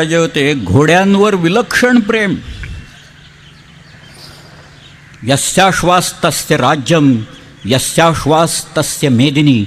जे होते घोड्यांवर विलक्षण प्रेम. यस्याश्वास तस्य राज्यम यस्याश्वास तस्य मेदिनी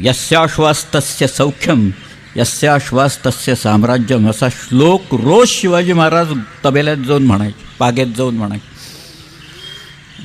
यस्याश्वास तस्य सौख्यम यस्याश्वास तस्य साम्राज्यम असा श्लोक रोज शिवाजी महाराज तबेल्यात जाऊन म्हणायचे बागेत जाऊन म्हणायचे.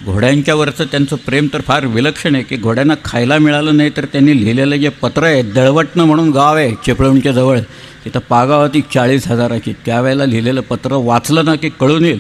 घोड्यांच्यावरचं त्यांचं प्रेम तर फार विलक्षण आहे की घोड्यांना खायला मिळालं नाही तर त्यांनी लिहिलेलं जे पत्र आहे दळवटणं म्हणून गाव आहे चिपळूणच्या जवळ तिथं पागा होती चाळीस हजाराची त्यावेळेला लिहिलेलं पत्र वाचलं ना की कळून येईल.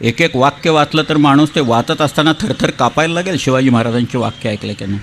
एक एक वाक्य वाचलं तर माणूस ते वाचत असताना थरथर कापायला लागेल शिवाजी महाराजांची वाक्य ऐकलं की नाही.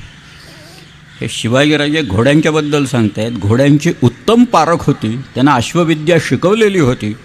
हे शिवाजीराजे घोड्यांच्याबद्दल सांगतायत. घोड्यांची उत्तम पारख होती त्यांना अश्वविद्या शिकवलेली होती.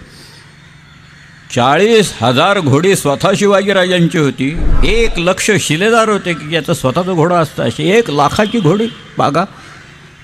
चाळीस हजार घोडी स्वतः शिवाजीराजांची होती. एक लक्ष शिलेदार होते की याचं स्वतःचं घोडा असतं. अशी एक लाखाची घोडी बागा.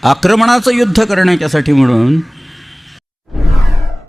आक्रमणाचं युद्ध करण्याच्यासाठी म्हणून